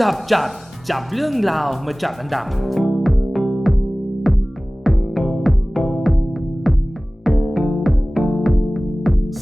จับจัดจับเรื่องราวมาจัดอันดับ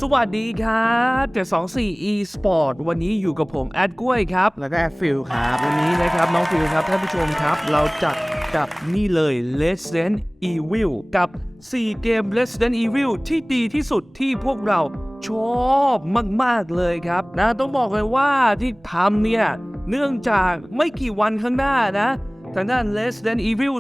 สวัสดีครับเจ็ดสองสี่ e sport วันนี้อยู่กับผมแอดกล้วยครับ แล้วก็แอฟฟิลครับ วันนี้นะครับ น้องฟิวครับ ท่านผู้ชมครับ เราจัดกับนี่เลย Resident Evil กับ 4 เกม Resident Evil ที่ดีที่สุดที่พวกเราชอบมาก ๆ เลยครับ นะต้องบอกเลยว่าที่ทำเนี่ย เนื่องจากไม่กี่วันข้างหน้านะ ทางด้าน Resident Evil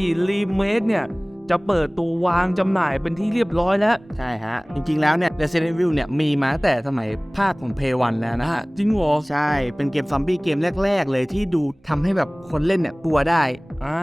4 Remake เนี่ย จะเปิดตัววางจำหน่ายเป็นที่เรียบร้อยแล้ว ใช่ฮะ จริงๆแล้วเนี่ย Resident Evil เนี่ยมีมาตั้งแต่สมัยภาคของ Play 1แล้วนะฮะ จริงเหรอ ใช่ เป็นเกมซอมบี้เกมแรก ๆ เลยที่ดูทำให้แบบคนเล่นเนี่ยกลัวได้ อ่า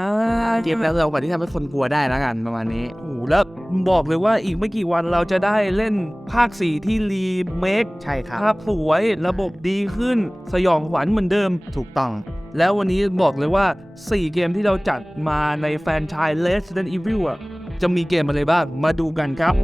เกมแล้วเรากว่าที่ทำให้คนกลัวได้แล้วกันประมาณนี้ โอ้โหแล้วบอกเลยว่าอีกไม่กี่วันเราจะได้เล่นภาค 4 ที่รีเมคใช่ครับ ภาพสวยระบบดีขึ้นสยองขวัญเหมือนเดิม ถูกต้อง แล้ววันนี้บอกเลยว่า 4 เกมที่เราจัดมาในแฟรนไชาย Resident Evil อะจะมีเกมอะไรบ้าง มาดูกันครับ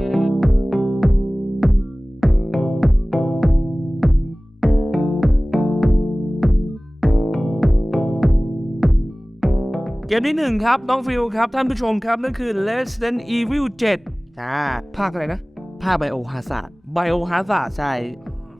เกมที่ 1 ครับ น้องฟิลครับ ท่านผู้ชมครับ นั่นคือ Resident Evil 7จ้าภาคอะไรนะ ภาคไบโอฮาซาด Biohazard ใช่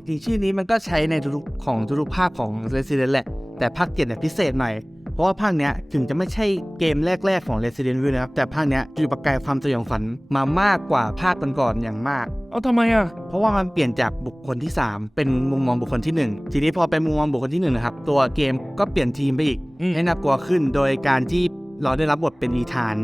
จริงๆชื่อนี้มันก็ใช้ในทุกๆของทุกๆภาคของ Resident แหละ แต่ภาคเจ็ดเนี่ยพิเศษหน่อย เพราะว่าภาคเนี้ยถึงจะไม่ใช่เกมแรก ๆ ของ Resident Evil นะครับ แต่ภาคเนี้ยอยู่ประกายความสยองขวัญมามากกว่าภาคก่อนๆอย่างมาก เอาทำไมอะ เพราะว่ามันเปลี่ยนจากบุคคลที่ 3 เป็นมุมมองบุคคลที่ 1 ทีนี้พอเป็นมุมมองบุคคลที่1นะครับตัวเกมก็เปลี่ยนทีมไปอีก อืม ให้น่ากลัวขึ้นโดยการที่เราได้รับบทเป็นอีธาน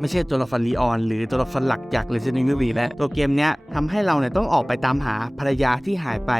ไม่ใช่ตัวละครลีออน หรือตัวละครหลักจาก Resident Evil และตัวเกมเนี้ยทำให้เราเนี่ยต้องออกไปตามหาภรรยาที่หายไป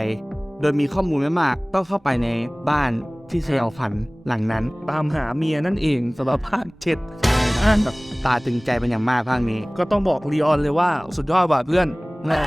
โดยมีข้อมูลไม่มากต้องเข้าไปในบ้าน ที่สยองขวัญหลังนั้น ตามหาเมียนั่นเองสำหรับภาคเจ็ดใช่ครับแบบตาตึงใจเป็นอย่างมากภาคนี้ ก็ต้องบอกลีออนเลยว่าสุดยอดว่ะเพื่อนนะ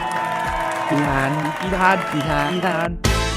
อีธานอีธานอีธานอีธาน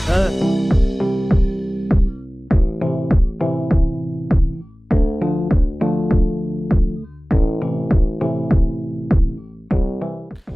เออ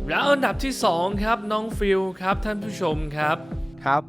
แล้วอันดับที่ 2 ครับน้องฟิลครับท่านผู้ชมครับครับ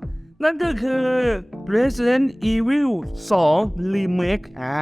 นั่นก็คือ Resident Evil 2 Remake อ่า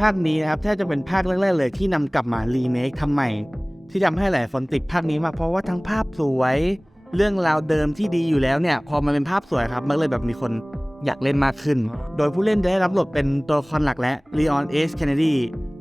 ภาคนี้นะครับแทบจะเป็นภาคแรกๆเลยที่นำกลับมารีเมคทำใหม่ที่ทำให้หลายคนติดภาคนี้มากเพราะว่าทั้งภาพสวย เรื่องราวเดิมที่ดีอยู่แล้วเนี่ย พอมันเป็นภาพสวยครับ มันเลยแบบมีคนอยากเล่นมากขึ้น โดยผู้เล่นจะได้รับบทเป็นตัวละครหลักและ Leon H. Kennedy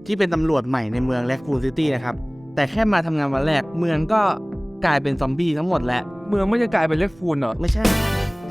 ที่เป็นตำรวจใหม่ในเมืองแลคคูนซิตี้นะครับ แต่แค่มาทำงานวันแรกเมืองก็กลายเป็นซอมบี้ทั้งหมดแล้ว เมืองไม่จะกลายเป็นเล็กฟูนเหรอ ไม่ใช่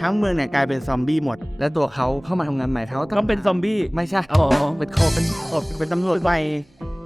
ทั้งเมืองเนี่ยกลายเป็นซอมบี้หมด และตัวเขาเข้ามาทำงานใหม่เขาต้องเป็นซอมบี้ ไม่ใช่อ๋อ เป็นโคเป็นโอ้เป็นตำรวจไฟ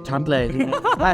ช็อตเลยไป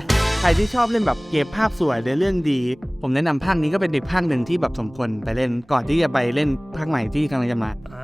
ใครที่ชอบเล่นแบบเกมภาพสวยในเรื่องดี ผมแนะนำภาคนี้ก็เป็นอีกภาคหนึ่งที่แบบสมควรไปเล่นก่อนที่จะไปเล่นภาคใหม่ที่กำลังจะมา อ่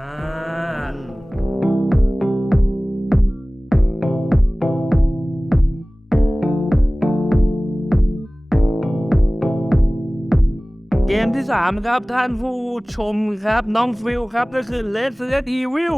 ที่3ครับท่านผู้ชมครับน้องฟิลครับก็คือ Resident Evil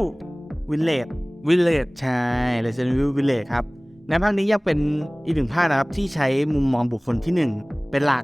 วิลเลจ Village ใช่ Resident Evil Village ครับในภาคนี้ยังเป็นอีกหนึ่งภาคนะครับที่ใช้มุมมองบุคคลที่หนึ่งเป็นหลัก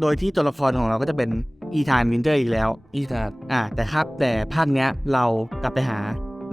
โดยที่ตัวละครของเราก็จะเป็นอีธานวินเตอร์อีกแล้วอีธานอ่าแต่ครับแต่ภาคเนี้ยเรากลับไปหา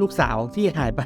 ลูกสาวที่หายไป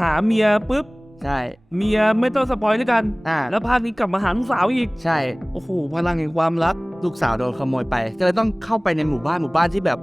หาเมียปุ๊บใช่เมียไม่ต้องสปอยด้วยกันอ่าแล้วภาคนี้กลับมาหาลูกสาวอีก ใช่ โอ้โหพลังแห่งความรัก ลูกสาวโดนขโมยไป ก็เลยต้องเข้าไปในหมู่บ้านหมู่บ้านที่แบบ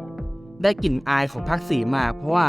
ได้กลิ่นอายของภาคสีมาก เพราะว่า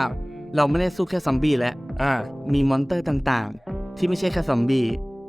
เราไม่ได้สู้แค่ซอมบี้แล้วอ่า มีมอนเตอร์ต่างๆ ที่ไม่ใช่แค่ซอมบี้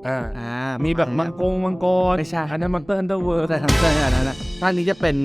อ่า อ่า มีมีแบบมังกรมังกรไม่ใช่ อันนั้นมันเตอร์อันเดอร์เวิร์ แต่ทั้งเรื่องนั้นนะภาคนี้จะเป็น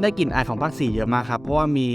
ได้กลิ่นอายของภาคสีเยอะมากครับ เพราะว่ามี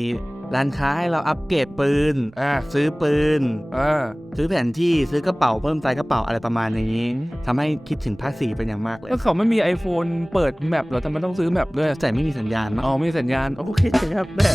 ร้านค้าให้เราอัปเกรดปืน อ่าซื้อปืนอ่าซื้อแผนที่ซื้อกระเป๋าเพิ่มไซส์กระเป๋าอะไรประมาณนี้ทำให้คิดถึงภาคสีเป็นอย่างมากเลยแล้วเขาไม่มี iPhone เปิดแมปเหรอทำไมต้องซื้อแมปด้วยแต่ไม่มีสัญญาณมั้งอ๋อมีสัญญาณ โอเคครับแม่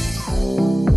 เ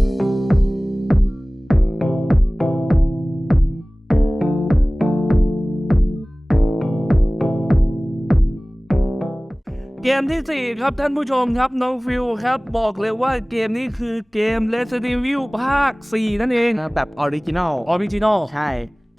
มที่ 4 ครับท่านผู้ชมครับน้องฟิวครับบอกเลยว่าเกมนี้คือเกม Resident Evil ภาค 4 นั่นเองนะแบบออริจินอลออริจินอลใช่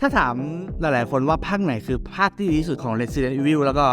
ถ้าถามหลายๆคนว่าภาคไหนคือภาคที่ดีที่สุดของ Resident Evil แล้วก็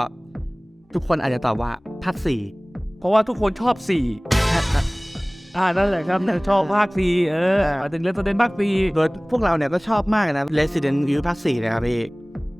ทุกคนอาจจะตอบว่าภาค 4 เพราะว่าทุกคนชอบ 4 อ่านั่นแหละครับชอบภาคซีเอออ่ามาถึง Resident ภาคซีโดยพวกเราเนี่ยก็ชอบมากนะ Resident Evil ภาค4นะครับพี่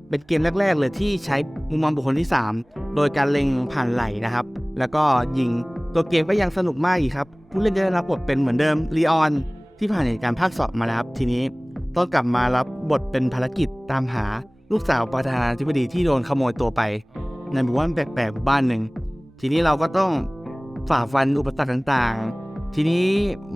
เป็นเกมแรก ๆ เลยที่ใช้มุมมองบุคคลที่ 3 โดยการเล็งผ่านไหลนะครับ แล้วก็ยิงตัวเกมก็ยังสนุกมากอีกครับ ผู้เล่นจะได้รับบทเป็นเหมือนเดิมลีออนที่ผ่านเหตุการณ์ภาคสอบมาแล้วครับ ทีนี้ต้องกลับมารับบทเป็นภารกิจตามหาลูกสาวประธานาธิบดีที่โดนขโมยตัวไป ในหมู่บ้านแปลกๆหมู่บ้านหนึ่งทีนี้เราก็ต้องฝ่าฟันอุปสรรคต่างๆ ทีนี้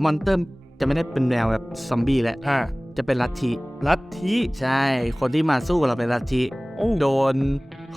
มอนเตอร์จะไม่ได้เป็นแนวแบบซอมบี้แล้วอ่าจะเป็นลัทธิลัทธิใช่ คนที่มาสู้กับเราเป็นลัทธิโอ้โดน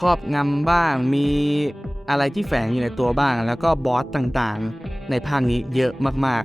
ครอบงำบ้าง มีอะไรที่แฝงอยู่ในตัวบ้าง แล้วก็บอสต่างๆ ในภาคนี้เยอะมาก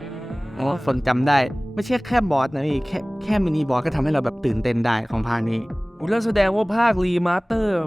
ๆเพราะว่าคนจำได้ ไม่ใช่แค่บอสนะพี่แค่แค่มินิบอสก็ทำให้เราแบบตื่นเต้นได้ของภาคนี้อุ๊ยแล้วแสดงว่าภาครีมาสเตอร์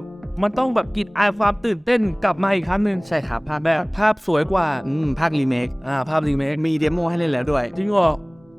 มันต้องแบบกินไอายความตื่นเต้นกลับมาอีกครั้งหนึ่งใช่ครับภาคแบบภาพสวยกว่าอืมภาครีเมคอ่าภาพรีเมคมีเดโมให้เล่นแล้วด้วยจริงเหรอ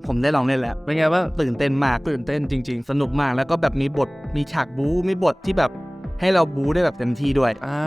ผมได้ลองเล่นแล้ว เป็นไงบ้างตื่นเต้นมากตื่นเต้นจริงสนุกมากแล้วก็แบบมีบทมีฉากบู๊มีบทที่แบบ ให้เราบู๊ได้แบบเต็มที่ด้วยๆอ่า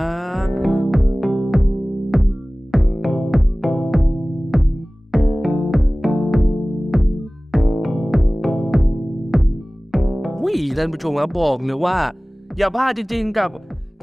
วิท่านผู้ชมครับบอกเลยว่า อย่าพลาดจริงๆกับ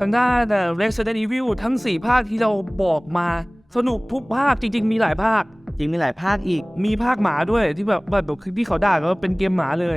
ทางด้าน Resident Evil ทั้ง 4 ภาคที่เราบอกมาสนุกทุกภาคจริง ๆ มีหลายภาค จริงมีหลายภาคอีกมีภาคหมาด้วยที่แบบแบบที่เขาด่ากันว่าเป็นเกมหมาเลย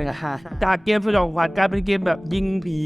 จากเกมสยองขวัญกลายเป็นเกมแบบยิงผี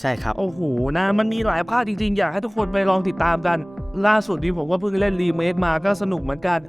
ใช่ครับ โอ้โหนะมันมีหลายภาคจริงๆ อยากให้ทุกคนไปลองติดตามกัน ล่าสุดนี้ผมก็เพิ่งเล่นรีเมคมาก็สนุกเหมือนกัน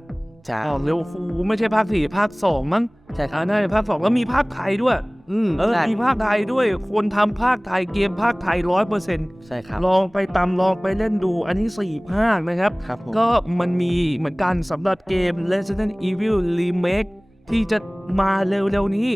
ใช่อ๋อเร็วฟูไม่ใช่ภาคสี่ภาคสองมั้งใช่ครัอ่าบน่าจะภาคสองแล้วมีภาคไทยด้วย อืมเออใช่มีภาคไทยด้วยคนทำภาคไทยเกมภาคไทยร้อยเปอร์เซ็นต์ใช่ครับลองไปตามลองไปเล่นดูอันนี้สี่ภาคนะครับ ครับผมก็มันมีเหมือนกันสำหรับเกม Resident Evil Remake ที่จะมาเร็วๆนี้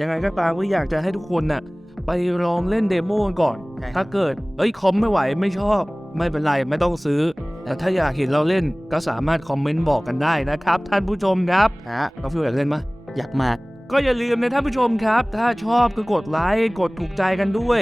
ยังไงก็ตามก็อยากจะให้ทุกคนน่ะ ไปลองเล่นเดโมกันก่อน ใช่ครับ ถ้าเกิด เอ้ยคอมไม่ไหวไม่ชอบ ไม่เป็นไรไม่ต้องซื้อ แต่ถ้าอยากเห็นเราเล่นก็สามารถคอมเมนต์บอกกันได้นะครับ ท่านผู้ชมครับฮะน้องฟิวอยากเล่นไหมอยากมาก ก็อย่าลืมนะท่านผู้ชมครับ ถ้าชอบก็กดไลค์กดถูกใจกันด้วย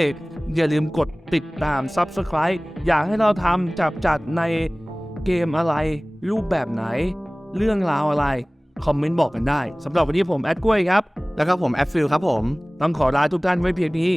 อย่าลืมกดติดตาม Subscribe อยากให้เราทำจับจัดในเกมอะไร รูปแบบไหน เรื่องราวอะไร คอมเมนต์บอกกันได้สำหรับวันนี้ผมแอดกล้วยครับ แล้วก็ผมแอดฟิลครับผม ต้องขอลาทุกท่านไว้เพียงนี้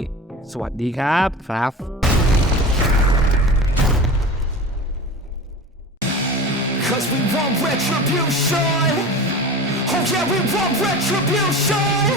สวัสดีครับครับ Cause we want retribution. Oh yeah, we want retribution.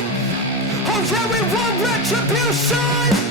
Oh yeah, we want retribution.